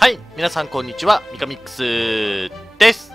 はい、皆さんこんにちは、ミカミックスです。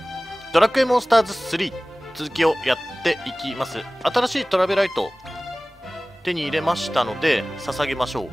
ドラクエモンスターズ3、続きをやっていきます。新しいトラベライト、手に入れましたので、捧げましょう。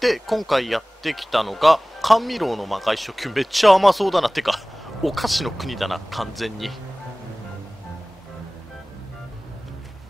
で、今回やってきたのが、甘味楼の魔界初級、めっちゃ甘そうだな。てか、お菓子の国だな、完全に。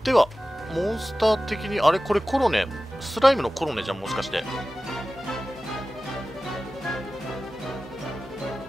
では、モンスター的に、あれこれコロネ、スライムのコロネじゃん、もしかして。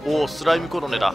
おお、スライムコロネだ。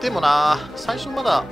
でもな、最初まだ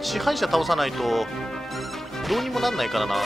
支配者倒さないと、どうにもなんないからな。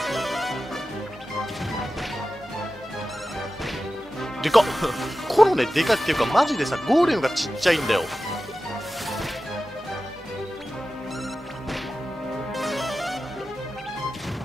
でかっ コロネでかっていうか、マジでさ、ゴーレムがちっちゃいんだよ。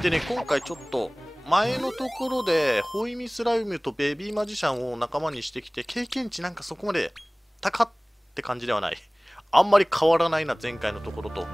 でね、今回ちょっと、前のところで、ホイミスライムとベビーマジシャンを仲間にしてきて、経験値なんかそこまで高って感じではない。あんまり変わらないな、前回のところと。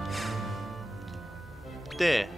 で、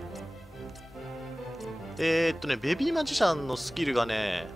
えー、っとね、ベビーマジシャンのスキルがね、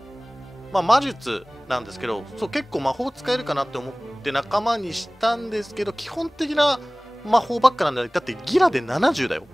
まあ、魔術なんですけど、そう結構魔法使えるかなって思って仲間にしたんですけど、基本的な魔法ばっかなんだよ。だってギラで70だよ。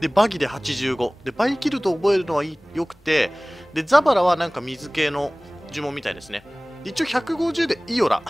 で、バギで85。で、バイキルト覚えるのは良くて、で、ザバラはなんか水系の呪文みたいですね。一応150でイオラ。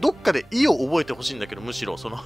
どっかでイを覚えてほしいんだけど、むしろその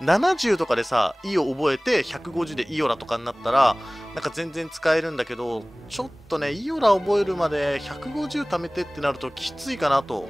70とかでさ、イを覚えて150でイオラとかになったら、なんか全然使えるんだけど、ちょっとね、イオラ覚えるまで150貯めてってなるときついかなと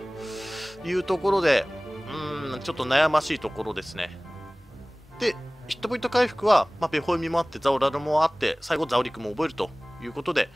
いうところで、うーん、ちょっと悩ましいところですね。で、ヒットポイント回復は、まあ、ベホイミもあって、ザオラルもあって、最後ザオリクも覚えるということで、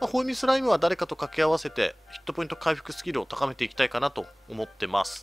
まあ、ホイミスライムは誰かと掛け合わせて、ヒットポイント回復スキルを高めていきたいかなと思ってます。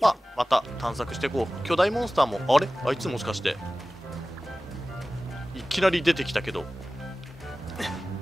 まあ、また探索していこう。巨大モンスターも、あれ？あいつもしかして、いきなり出てきたけど、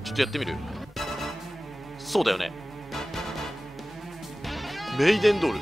ちょっとやってみる？そうだよね。メイデンドール。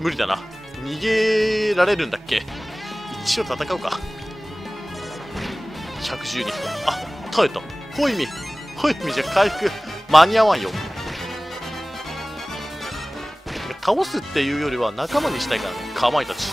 無理だな。逃げられるんだっけ？一応戦うか。112あ耐えた。ホイミホイミじゃ回復。間に合わんよ。倒すっていうよりは仲間にしたいからね。かまいたち。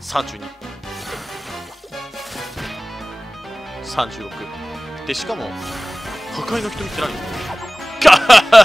32 36でしかも破壊の瞳って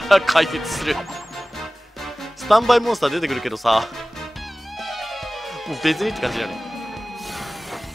何解決する。スタンバイモンスター出てくるけどさ。もう別にって感じだよね。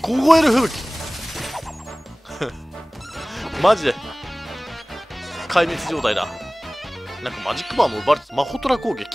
凍える吹雪。マジで。壊滅状態だ。なんかマジックバーも奪われてマホトラ攻撃。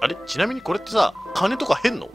あれ？ちなみにこれってさ金とか変の？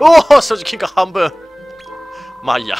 おお所持金貨半分。まあいいや。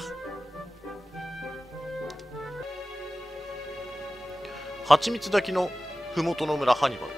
蜂蜜炊きの麓の村ハニバル。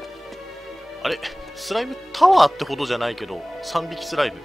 あれスライムタワーってほどじゃないけど3匹スライム。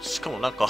しかもなんか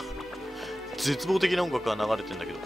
絶望的な音楽が流れてんだけど。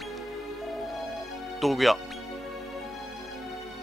道具屋。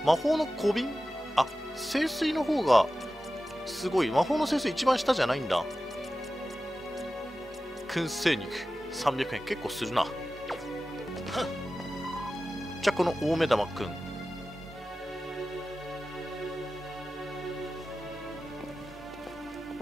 魔法の小瓶？あ聖水の方がすごい。魔法の聖水一番下じゃないんだ。燻製肉。300円。結構するな。ゃあこの大目玉くん。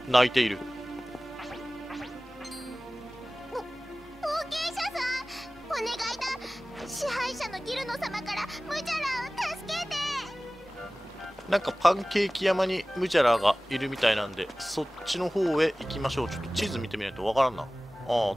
泣いている。後継者さんお願いだ支配者のギルノ様からムジャラを助けてなんかパンケーキ山にムジャラがいるみたいなんでそっちの方へ行きましょうちょっと地図見てみないとわからんなああ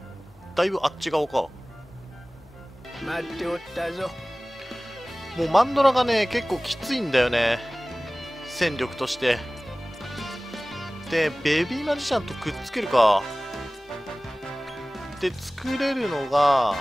だいぶあっち側か待っておったぞもうマンドラがね結構きついんだよね。戦力として。でベビーマジシャンとくっつけるか。で作れるのが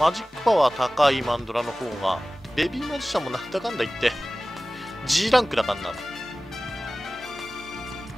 マジックパワー高いマンドラの方がベビーマジシャンもなんだかんだ言って G ランクだからな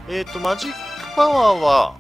えっ、ー、とマジックパワーは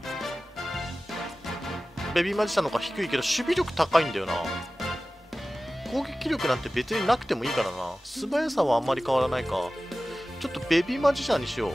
ベビーマジシャンの方が低いけど守備力高いんだよな。攻撃力なんて別になくてもいいからな。素早さはあんまり変わらないか。ちょっとベビーマジシャンにしよう。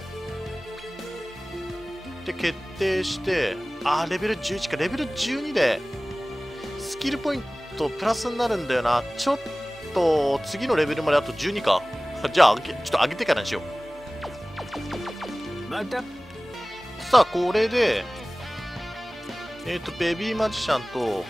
で決定してあーレベル11か。レベル12でスキルポイントプラスになるんだよな。ちょっと次のレベルまであと12か。じゃあちょっと上げてからにしよう。また。さあこれでえっ、とベビーマジシャンと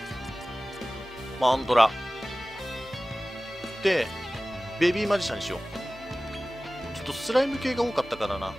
マンドラでベビーマジシャンにしよう。ちょっとスライム系が多かったからな。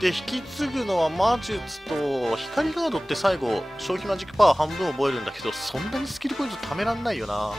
で引き継ぐのは魔術と光ガードって最後消費マジックパワー半分覚えるんだけどそんなにスキルポイント貯めらんないよな。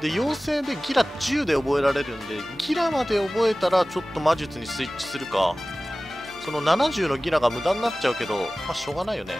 で妖精でギラ10で覚えられるんでギラまで覚えたらちょっと魔術にスイッチするか。その70のギラが無駄になっちゃうけどまあしょうがないよね。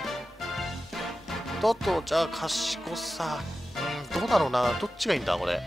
だとじゃあ賢さ。うんどうだろうな。どっちがいいんだこれ。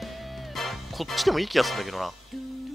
こっちでもいい気がするんだけどな。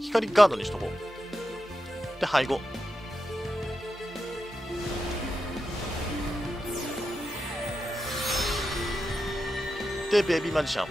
光ガードにしとこう。で背後。でベビーマジシャン。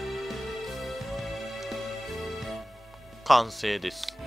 完成です。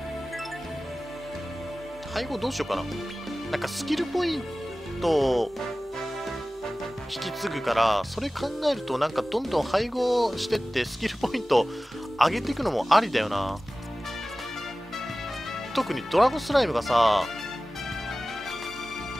背後どうしようかな。なんかスキルポイント引き継ぐからそれ考えるとなんかどんどん配合してってスキルポイント上げていくのもありだよな。特にドラゴスライムがさ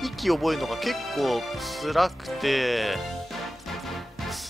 息覚えるのが結構辛くて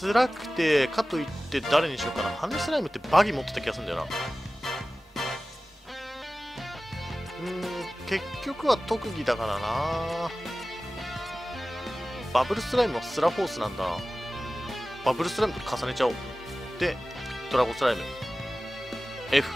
辛くてかといって誰にしようかな。ハネスライムってバギー持ってた気がするんだよな。うん結局は特技だからな。バブルスライムはスラフォースなんだ。バブルスライムと重ねちゃおう。でドラゴスライム。F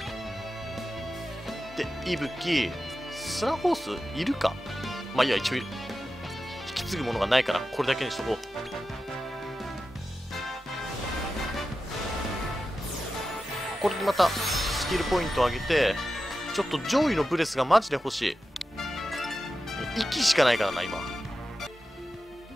で息吹スラフォースいるか？まあいや一応引き継ぐものがないからこれだけにしとこう。これでまたスキルポイントを上げてちょっと上位のブレスがマジで欲しい。息しかないからな今。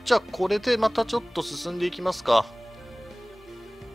じゃあこれでまたちょっと進んでいきますか。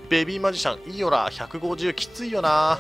ベビーマジシャンいいよな。150きついよな。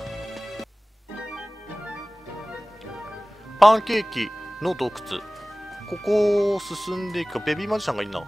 パンケーキの洞窟。ここを進んでいくかベビーマジシャンがいいな。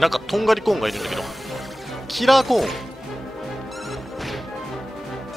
なんかとんがりコーンがいるんだけど。キラーコーン。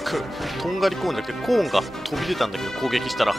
くとんがりコーンじゃなくてコーンが飛び出たんだけど攻撃したら、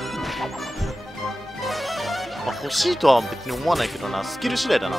まあ、欲しいとは別に思わないけどな。スキル次第だな。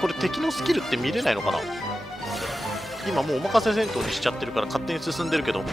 これ敵のスキルって見れないのかな？今もうお任せ戦闘にしちゃってるから勝手に進んでるけど。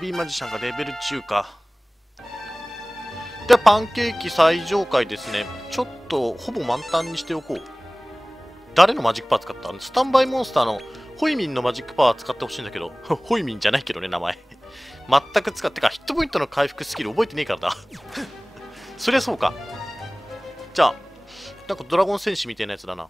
ビーマジシャンがレベル10か。ではパンケーキ最上階ですね。ちょっとほぼ満タンにしておこう。誰のマジックパー使った？スタンバイモンスターのホイミンのマジックパワー使ってほしいんだけど。ホイミンじゃないけどね名前。全く使ってかヒットポイントの回復スキル覚えてねえからだ そりゃそうか。じゃあなんかドラゴン戦士みたいなやつだな。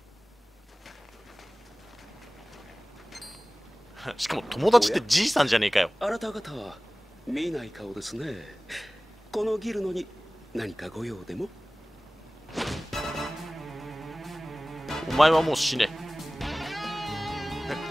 しかも友達ってじいさんじゃねえかよ。あなた方は見ない顔ですね。このギルノに何かご用でも？お前はもう死ね。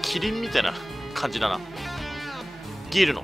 キリンみたいな感じだな。ギルノ。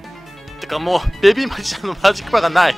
てかもうベビーマジシャンのマジックパワーがない。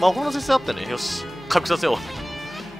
魔法の先生あったね。よし。隠させよ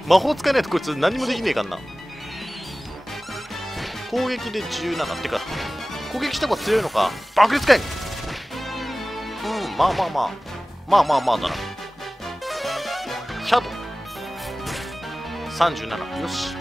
う。魔法使えないとこいつ何もできねえかんな。攻撃で17ってか攻撃した方が強いのか。爆裂火炎うんまあまあまあ。まあまあまあだな。シャドウ。37よし。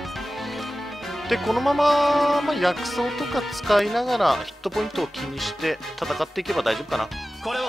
でこのまま、まあ、薬草とか使いながらヒットポイントを気にして戦っていけば大丈夫かな。これを。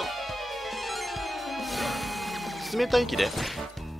冷たい息で。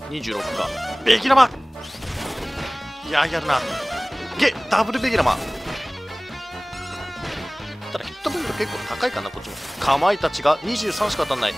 26か。ベギラマ。いややるな。ゲダブルベギラマただヒットポイント結構高いかなこっちも。かまいたちが23しか当たんない。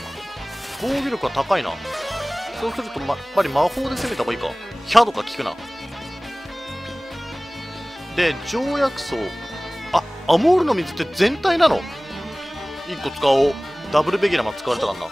防御力は高いな。そうすると、ま、やっぱり魔法で攻めた方がいいか。ヒャドが効くな。で条約層。あアモールの水って全体なの？1個使おう。ダブルベギラマ使われたかな。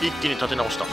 一気に立て直した。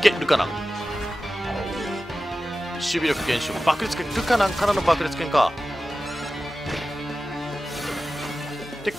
ゲルかな備力減少爆裂剣ルカナンからの爆裂剣か。で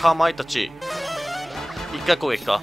かまいたち。一回攻撃か、ん、や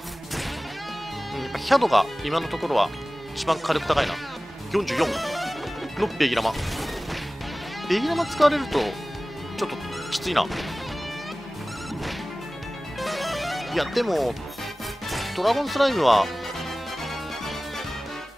っぱヒャドが今のところは一番火力高いな。44のベギラマ。ベギラマ使われるとちょっときついな。いやでもドラゴンスライムは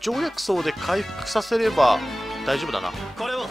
条約層で回復させれば大丈夫だな。これを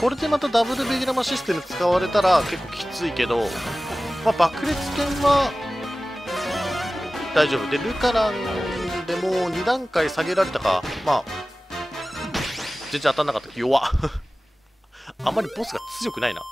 これでまたダブルベギラマシステム使われたら結構きついけど、まあ、爆裂剣は大丈夫。でルカランでも2段階下げられたかまあ全然当たんなかった弱。っ あんまりボスが強くないな。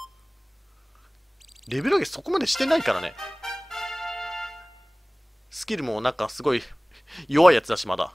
レベル上げそこまでしてないからね。スキルもなんかすごい弱いやつだしまだ。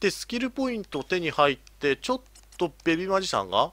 でスキルポイント手に入ってちょっとベビーマジシャンが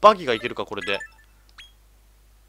バギがいけるかこれで。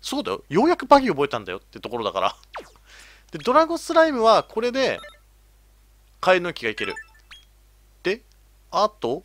そうだよ。ようやくバギー覚えたんだよってところだから。でドラゴスライムはこれでカエルの木がいける。であと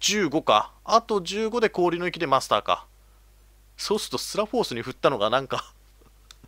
15か。あと15で氷の息でマスターか。そうするとスラフォースに振ったのがなんか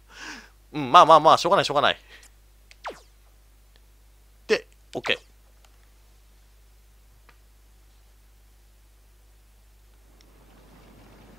うんまあまあまあしょうがないしょうがない。で OK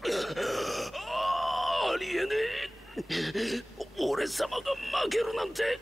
ありえねえ俺様が負けるなんて。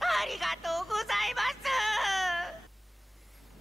ありがとうございま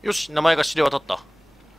す。よし名前が知れ渡った。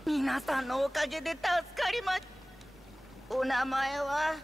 皆さんのおかげで助かりますお名前は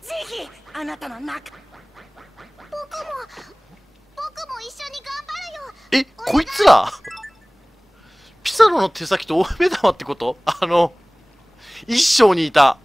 ぜひあなたの中。僕も僕も一緒に頑張るよ。えこいつら？ピサロの手先と大目玉ってこと？あの一生にいたあ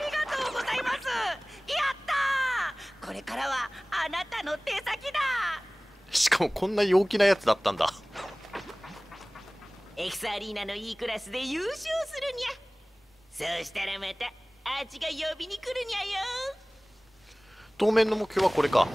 りがとうございますやったーこれからはあなたの手先だしかもこんな陽気なやつだったんだ。エクサアリーナのいいクラスで優勝するにゃ。そうしたらまたあっちが呼びに来るにゃよ。当面の目標はこれか。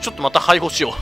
ちょっとまた配合しよう。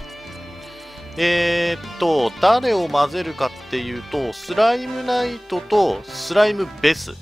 えー、っと誰を混ぜるかっていうとスライムナイトとスライムベス。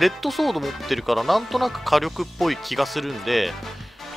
レッドソード持ってるからなんとなく火力っぽい気がするんで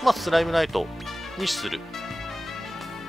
まあスライムナイトにする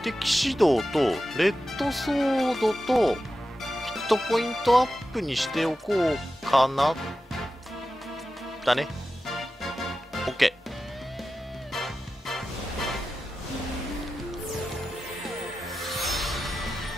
で騎士道とレッドソードとヒットポイントアップにしておこうかなだね。OK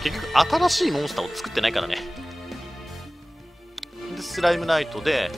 結局新しいモンスターを作ってないからね。でスライムナイトで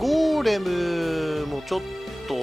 ゴーレムもちょっと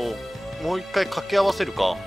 もう一回掛け合わせるか。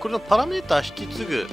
これのパラメーター引き継ぐ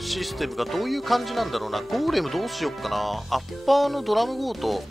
システムがどういう感じなんだろうな。ゴーレムどうしよっかな。アッパーのドラムゴート。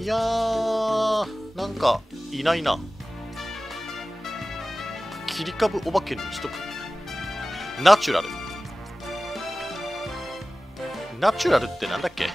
いやーなんかいないな。切り株お化けにしとく。ナチュラル。ナチュラルってなんだっけ？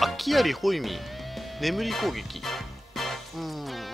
秋槍ホイミ眠り攻撃。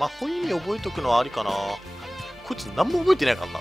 まあホイミ覚えとくのはありかな。こいつ何も覚えてないからな。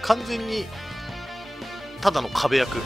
完全にただの壁役。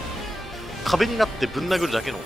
壁になってぶん殴るだけの。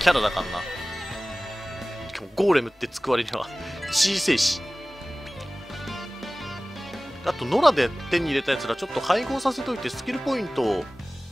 キャラだからな。しかもゴーレムってつく割には。小せえしあと、ノラで手に入れたやつら、ちょっと配合させといて、スキルポイント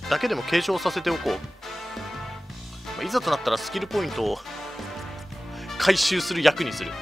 だけでも継承させておこう。まあ、いざとなったらスキルポイントを回収する役にする。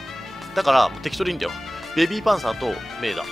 だから、適当でいいんだよ。ベビーパンサーとメイダ。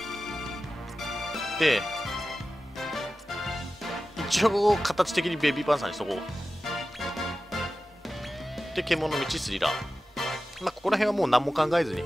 で、一応、形的にベビーパンサーにしとこう。で、獣道スリラー。まあ、ここら辺はもう何も考えずに、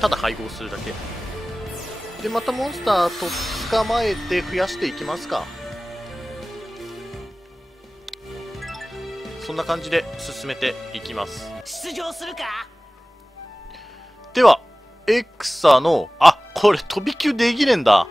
ただ配合するだけ。でまたモンスターと捕まえて増やしていきますかそんな感じで進めていきます。出場するか？ではエクサのあこれ飛び級できねえんだ。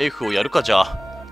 F をやるかじゃあ。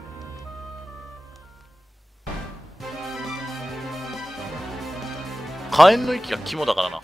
火炎の息が肝だからな。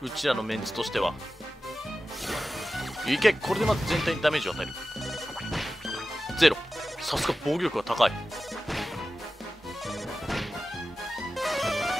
うちらのメンツとしては。いけこれでまず全体にダメージを与える。ゼロ。さすが防御力が高い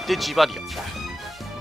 でジバリア。ま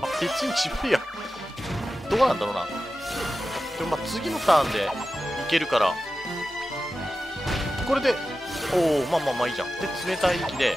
あ別にジバリア。どうなんだろうな。でもまあ次のターンでいけるから。これでおおまあまあまあいいじゃん。で冷たい息で。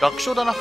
楽勝だな。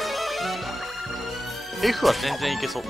F は全然いけそう。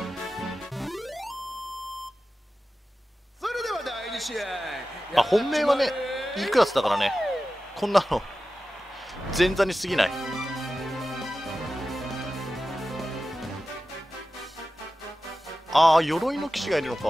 それでは第2試合。あ本命はね E クラスだからね。こんなの前座に過ぎないああ鎧の騎士がいるのか。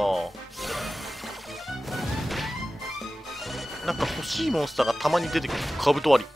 なんか欲しいモンスターがたまに出てくる。カブト割り。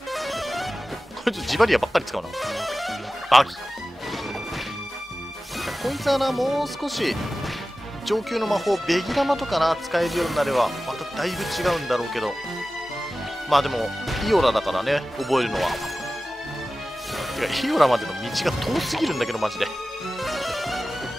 こいつジバリアばっかり使うな。バギこいつはなもう少し上級の魔法ベギラマとかな使えるようになればまただいぶ違うんだろうけど。まあでもイオラだからね覚えるのは。てかイオラまでの道が遠すぎるんだけどマジで。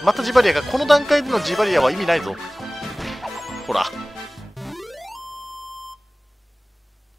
またジバリアがこの段階でのジバリアは意味ないぞ。ほら。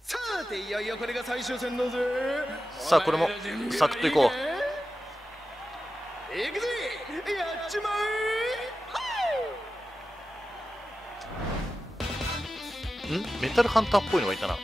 さていよいよこれが最終戦だぜさあこれもサクッといこう。いくぜやっちまん？メタルハンターっぽいのがいたな。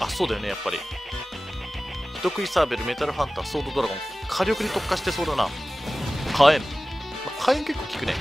あそうだよねやっぱり。人食いサーベルメタルハンターソードドラゴン。火力に特化してそうだな火炎、まあ、火炎結構効くね。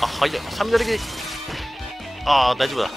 あ早いサミダレゲああ大丈夫だ。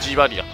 ジバリア。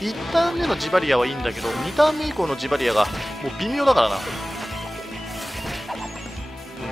1ターン目のジバリアはいいんだけど2ターン目以降のジバリアがもう微妙だからな。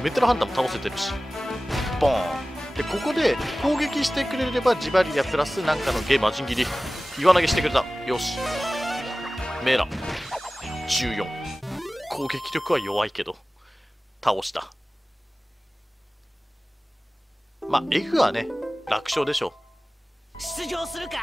メタルハンターも倒せてるし。ボーン。でここで攻撃してくれればジバリアプラスなんかのゲーマジン切り岩投げしてくれた。よし。メーラ。14攻撃力は弱いけど倒した。まあ F はね楽勝でしょ出場するか？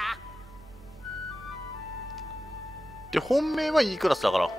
うで本命は E クラスだから。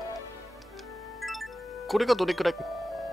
これがどれくらい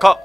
か。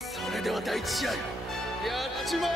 それでは第1試合やっちま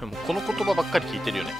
え！もうこの言葉ばっかり聞いてるよね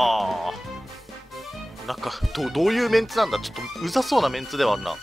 ああなんかどどういうメンツなんだ？ちょっとうざそうなメンツではあるな。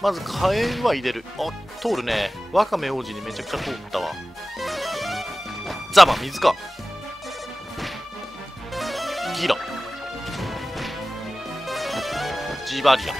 まず火炎は入れる。あ通るね。ワカメ王子にめちゃくちゃ通ったわ。ザマ水か。ギラジバリア。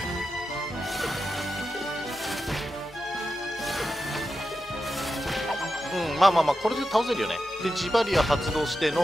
うん、まあまあまあ、これで倒せるよね。で、ジバリア発動しての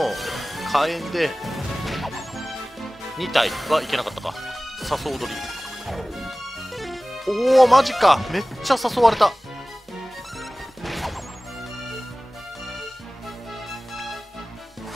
火炎で、2体はいけなかったか。誘う踊り。おお、マジか。めっちゃ誘われた。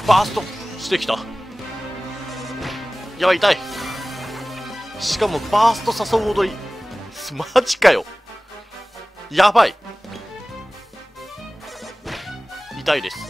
バーストしてきた。やばい、痛い。しかも、バースト誘う踊り。マジかよ。やばい。痛いです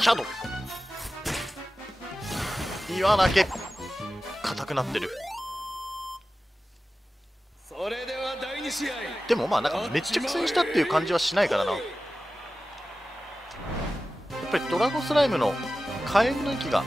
シャドウ。岩投げ硬くなってる。それでは第2試合。でもまあなんかめっちゃ苦戦したっていう感じはしないからな。やっぱりドラゴスライムの火炎の息が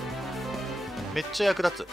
めっちゃ役立つ。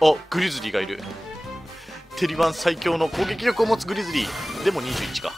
あグリズリーがいる。テリバン最強の攻撃力を持つグリズリー。でも21か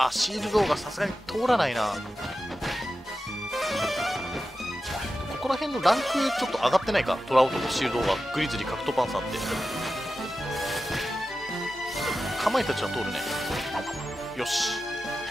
あシールドがさすがに通らないな。ここら辺のランクちょっと上がってないか？トラウトとシールドがグリズリーカクトパンサーって。かまいたちは通るね。よし。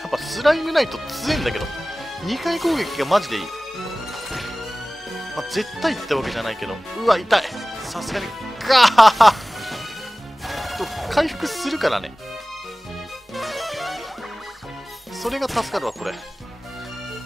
やっぱスライムナイト強いんだけど2回攻撃がマジでいい、まあ、絶対ってわけじゃないけどうわ痛い。さすがにガーッと回復するからね。それが助かるわこれ。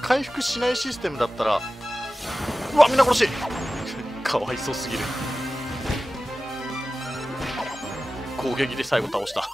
回復しないシステムだったらうわみんな殺し。かわいそうすぎる。攻撃で最後倒した。さ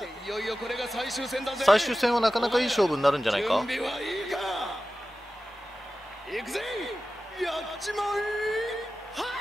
あいよいよこれが最終戦だぜ。最終戦はなかなかいい勝負になるんじゃないか。準備はいいか。行くぜ。やっちま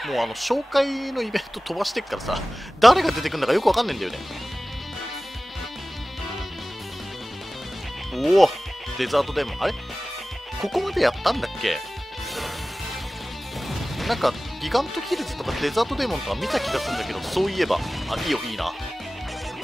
えもうあの紹介のイベント飛ばしてっからさ誰が出てくるんだかよくわかんないんだよねおおデザートデーモンあれ？ここまでやったんだっけ？なんかギガントヒルズとかデザートデーモンとか見た気がするんだけどそういえば。あいいよいいな。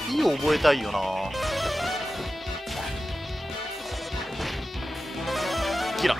いいよ覚えたいよな。ギラ。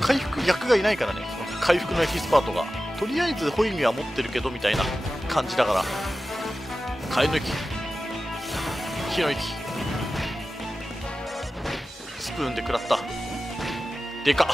回復役がいないからね。回復のエキスパートが。とりあえずホイミは持ってるけどみたいな感じだから。カエルの息火の息。スプーンで食らった。でか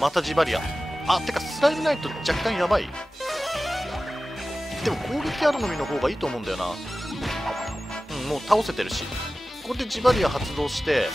またジバリア。あてかスライムナイト若干やばい。でも攻撃あるのみの方がいいと思うんだよな。うんもう倒せてるし。これでジバリア発動して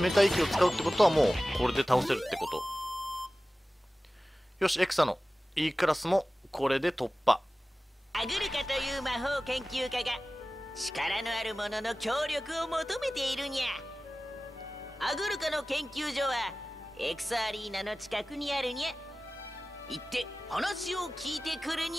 冷たい息を使うってことはもうこれで倒せるってこと。よしエクサの E クラスもこれで突破。アグルカという魔法研究家が力のある者の協力を求めているにゃ。アグルカの研究所はエクサアリーナの近くにあるにゃ。行って話を聞いてくるに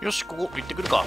ゃ。よしここ行ってくるか。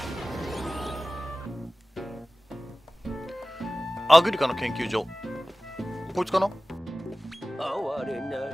アグリカの研究所。こいつかな？哀れなり。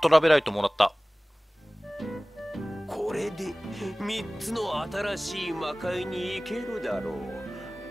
トラベライトもらったで3つの新しい魔界に行けるだろ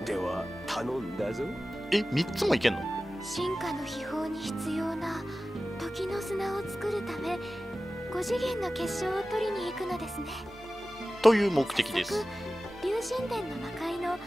う。では頼んだぞ。え3つもいけんの？進化の秘宝に必要な時の砂を作るため5次元の結晶を取りに行くのですね。という目的です。早速竜神殿の魔界の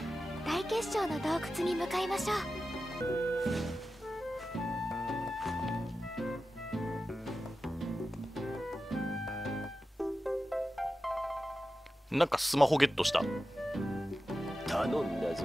大結晶の洞窟に向かいましょうなんかスマホゲットした。頼んだぞ。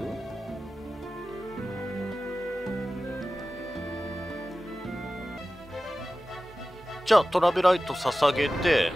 じゃあトラベライト捧げて。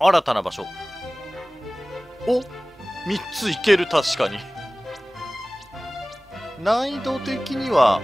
新たな場所。お3ついける確かに。難易度的には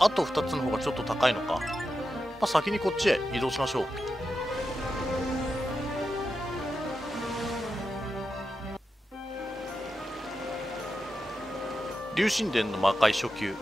あと2つの方がちょっと高いのか、まあ、先にこっちへ移動しましょう。竜神殿の魔界初級。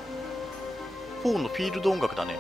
4のフィールド音楽だね。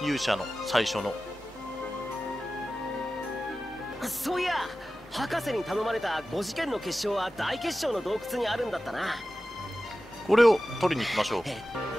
勇者の最初の。そういや博士に頼まれた5次元の結晶は大結晶の洞窟にあるんだったな。これを取りに行きましょう。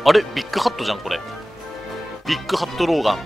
あれビッグハットじゃんこれ。ビッグハットローガン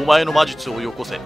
お前の魔術をよこせ。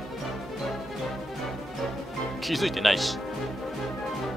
気づいてないし。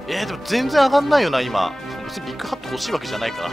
えー、でも全然上がんないよな今。別にビッグハット欲しいわけじゃないから。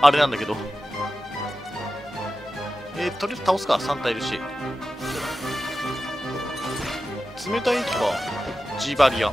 あれなんだけど。えー、とりあえず倒すか。3体いるし。冷たい息かジバリア。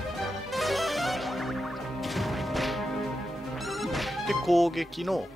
で攻撃の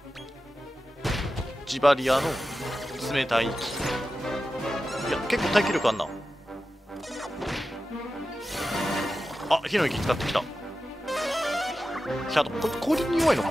ジバリアの冷たい息。や結構耐久力あんな。あ火の息使ってきた。シャドウ。これ氷に弱いのか。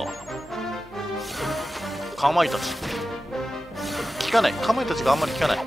かまいたち。効かない。かまいたちがあんまり効かない。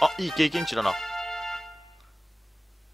あいい経験値だな。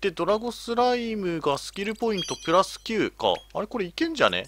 でドラゴスライムがスキルポイントプラス9か。あれこれいけんじゃね？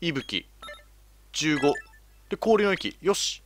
息吹15で氷の息よし。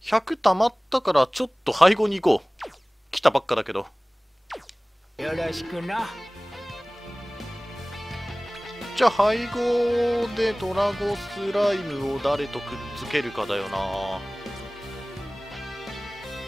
100溜まったからちょっと背後に行こう。来たばっかだけど。よろしくな。じゃあ背後でドラゴスライムを誰とくっつけるかだよな。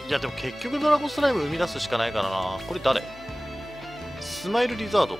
いやでも結局ドラゴスライム生み出すしかないからな。これ誰？スマイルリザード。う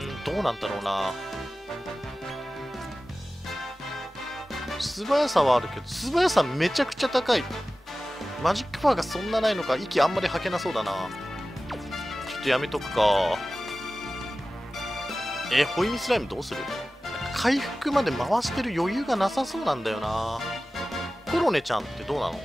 んどうなんだろうな素早さはあるけど素早さめちゃくちゃ高い。マジックパワーがそんなないのか。息あんまり吐けなそうだな。ちょっとやめとくか。えホイミスライムどうする？回復まで回してる余裕がなさそうなんだよな。コロネちゃんってどうなの？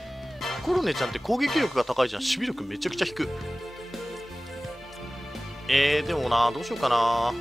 コロネちゃんって攻撃力が高いじゃん。守備力めちゃくちゃ低い。えー、でもなどうしようかな。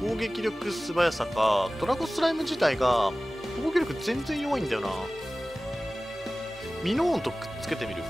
攻撃力素早さか。ドラゴスライム自体が攻撃力全然弱いんだよな。ミノーンとくっつけてみる。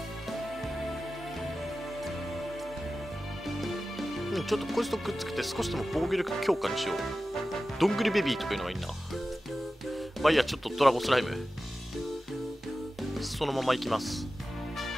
うんちょっとこいつとくっつけて少しでも防御力強化にしよう。どんぐりベビーとかいうのがいいな。まあいいやちょっとドラゴスライム。そのままいきます。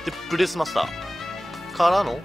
でブレスマスター。からの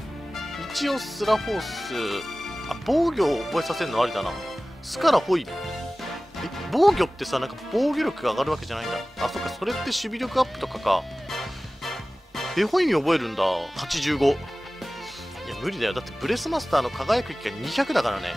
一応スラフォース。あ防御を覚えさせるのありだな。スカラホイえ防御ってさなんか防御力が上がるわけじゃないんだ。あそっかそれって守備力アップとかか。えホイミ覚えるんだ。85いや無理だよ。だってブレスマスターの輝く機が200だからね。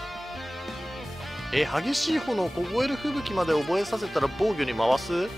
え激しい炎を凍える吹雪まで覚えさせたら防御に回す？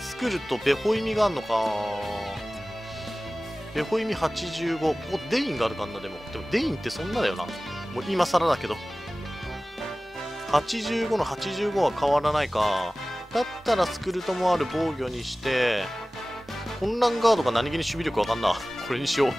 作るとベホイミがあんのか。ベホイミ85ここデインがあるかんなでも。でもデインってそんなだよな。もう今更だけど。85の85は変わらないか。だったらスクルトもある防御にして混乱ガードが何気に守備力わかんな。これにしよう。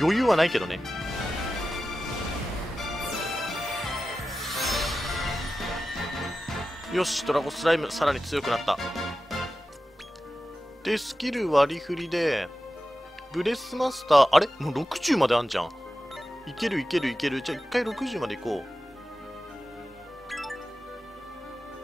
余裕はないけどね。よしドラゴスライムさらに強くなった。でスキル割り振りでブレスマスターあれ？もう60まであんじゃん。いけるいけるいける。じゃあ一回60までいこう。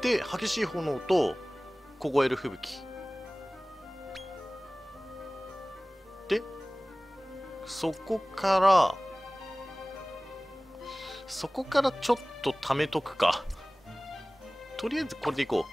で激しい炎と凍える吹雪。でそこからそこからちょっと貯めとくか。とりあえずこれでいこう。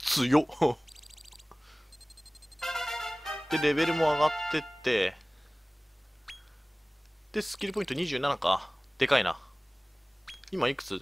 強っ。でレベルも上がってってでスキルポイント27か。でかいな。今いくつ？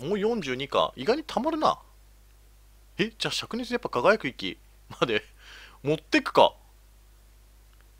もう42か。意外にたまるな。えじゃあ灼熱やっぱ輝く域まで持ってくか。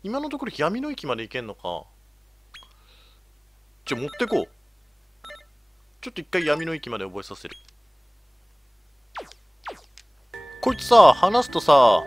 今のところ闇の域まで行けんのか。じゃあ持ってこう。ちょっと一回闇の域まで覚えさせる。こいつさ話すとさ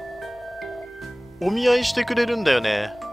お見合いしてくれるんだよね。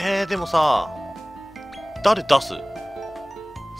えー、でもさ誰出す？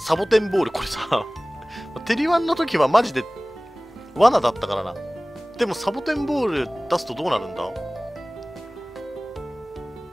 サボテンボールこれさ テリワンの時はマジで罠だったからな。でもサボテンボール出すとどうなるんだ？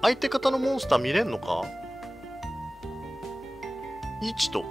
相手方のモンスター見れんのか ?1 と。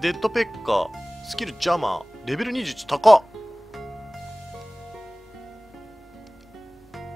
デッドペッカースキルジャマーレベル21高。っ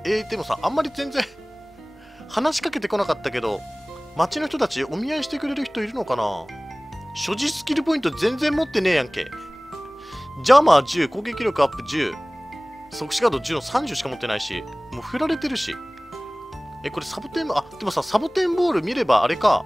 えー、でもさあんまり全然話しかけてこなかったけど街の人たちお見合いしてくれる人いるのかな？所持スキルポイント全然持ってねえやんけ。ジャマー10攻撃力アップ10即死ガード10の30しか持ってないしもう振られてるし。えこれサボテンあでもさサボテンボール見ればあれか。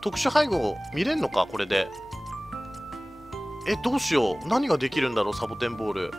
特殊配合見れんのか？これで。えどうしよう。何ができるんだろう？サボテンボール。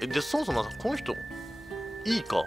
えでそもそもさこの人いいか？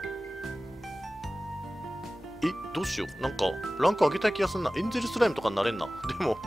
えどうしよう。なんかランク上げたい気がすんな。エンゼルスライムとかになれんな。でも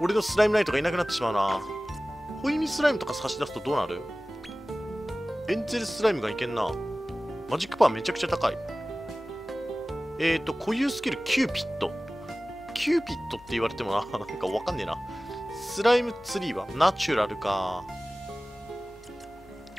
俺のスライムナイトがいなくなってしまうな。ホイミスライムとか差し出すとどうなる？エンゼルスライムがいけんな。マジックパワーめちゃくちゃ高い。えっ、ー、と固有スキルキューピットキューピットって言われてもな。なんかわかんねえな。スライムツリーはナチュラルか。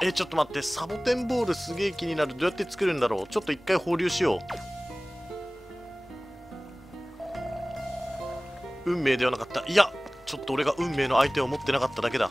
えちょっと待って。サボテンボールすげえ気になる。どうやって作るんだろう。ちょっと一回放流しよう。運命ではなかった。いやちょっと俺が運命の相手を持ってなかっただけだ。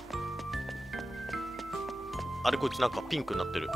あれこいつなんかピンクになってる。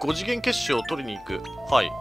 5次元結晶を取りに行く。はい。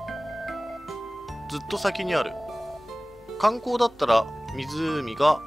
ずっと先にある。観光だったら湖が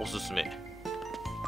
おすすめ。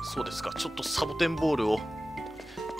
そうですか。ちょっとサボテンボールを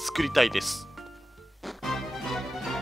作りたいです。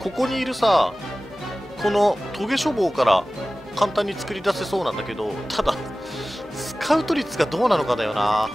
ここにいるさこのトゲ処方から簡単に作り出せそうなんだけどただスカウト率がどうなのかだよな。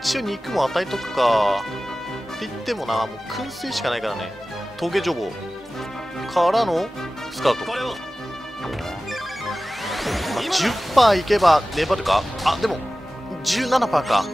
一応肉も与えとくか。って言ってもなもう燻製しかないからね。トゲジョボからのスカウト、まあ、10%いけば粘るか？あでも17%か。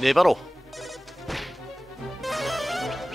粘ろう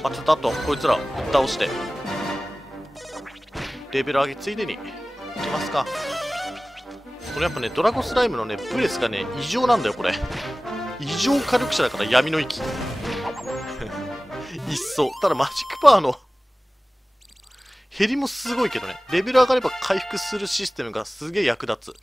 あちょっとこいつらぶっ倒して。レベル上げついでに。いきますか。これやっぱねドラゴスライムのねブレスがね異常なんだよこれ。異常火力者だから闇の息。一層ただマジックパワーの減りもすごいけどね。レベル上がれば回復するシステムがすげえ役立つ。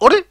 あれ？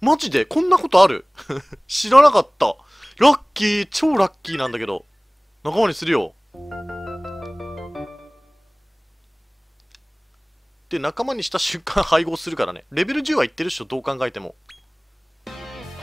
マジで？こんなことある？知らなかった。ラッキー超ラッキーなんだけど仲間にするよ。で仲間にした瞬間 配合するからね。レベル10はいってるっしょどう考えても。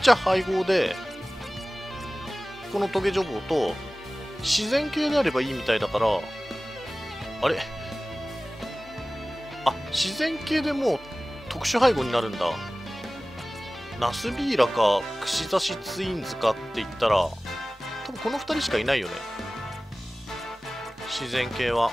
じゃあ配合でこのトゲジョボと自然系であればいいみたいだからあれ？あ自然系でもう特殊配合になるんだ。ナスビーラか串刺しツインズかって言ったら多分この2人しかいないよね。自然系は。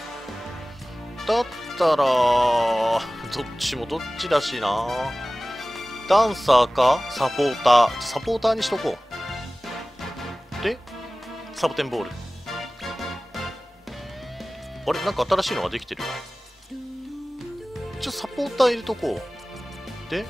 だったらどっちもどっちだしな。ダンサーかサポーター。サポーターにしとこう。でサボテンボール。あれなんか新しいのができてる。ちょサポーター入れとこう。で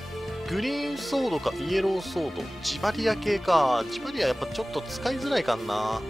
グリーンソードかイエローソード。ジバリア系か。ジバリアやっぱちょっと使いづらいかな。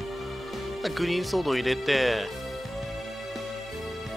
グリーンソード入れて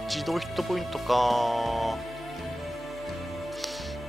自動ヒットポイントか。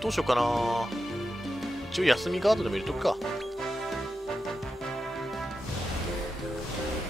どうしようかな。一応休みガードでも入れとくか。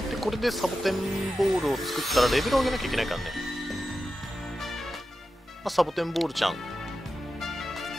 でこれでサボテンボールを作ったらレベル上げなきゃいけないからね、まあ、サボテンボールちゃん。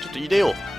ちょっと入れよう。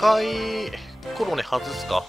回コロネ外すか。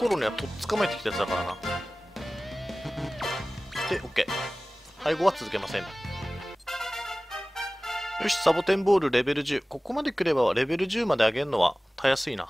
コロネはとっ捕まえてきたやつだからな。で OK 配合は続けません。よしサボテンボールレベル10ここまでくればレベル10まで上げるのはたやすいな。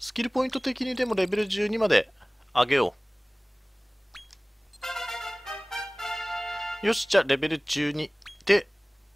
スキルポイント的にでもレベル12まで上げよう。よしじゃあレベル12で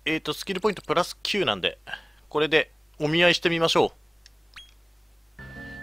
えっ、ー、とスキルポイントプラス9なんでこれでお見合いしてみましょう。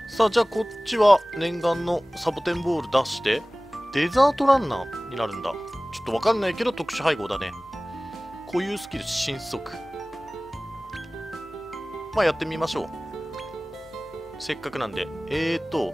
さあじゃあこっちは念願のサボテンボール出してデザートランナーになるんだ。ちょっとわかんないけど特殊配合だね。固有スキル新速。まあやってみましょう。せっかくなんで。えーと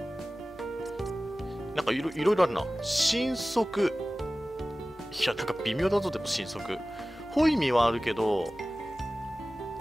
なんかいろいろあるな。新速。いやなんか微妙だぞでも新速。ホイミはあるけど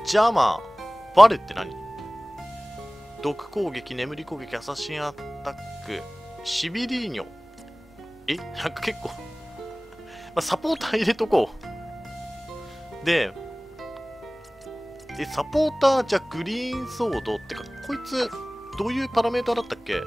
ジャマー。バレって何毒攻撃眠り攻撃アサシンアタックシビリーニョ。え？なんか結構 まあ、サポーター入れとこう。でえサポーターじゃグリーンソードってかこいつどういうパラメーターだったっけ？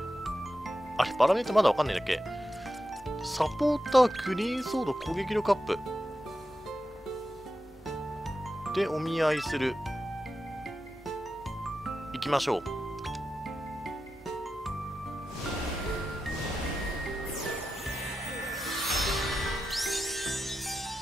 あれパラメーターまだわかんないんだっけ？サポーターグリーンソード攻撃力アップ。でお見合いする。行きましょう。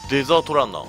デザートランナー。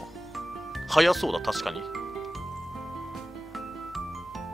速そうだ確かに。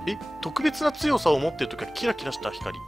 え特別な強さを持ってるときはキラキラした光。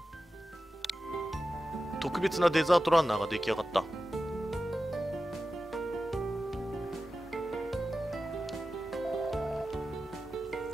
特別なデザートランナーが出来上がった。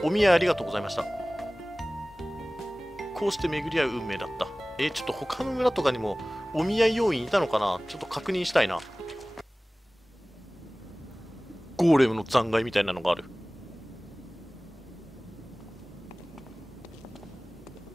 お見合いありがとうございました。こうして巡り合う運命だった。えちょっと他の村とかにもお見合い要員いたのかな？ちょっと確認したいな。ゴーレムの残骸みたいなのがある。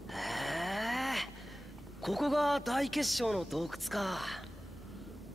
へえここが大結晶の洞窟か。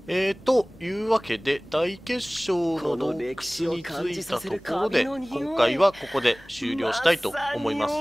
えーというわけで大結晶の洞窟についたところで今回はここで終了したいと思います。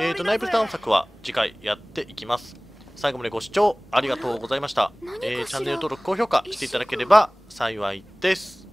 えーと内部探索は次回やっていきます。最後までご視聴ありがとうございました。えーチャンネル登録高評価していただければ幸いです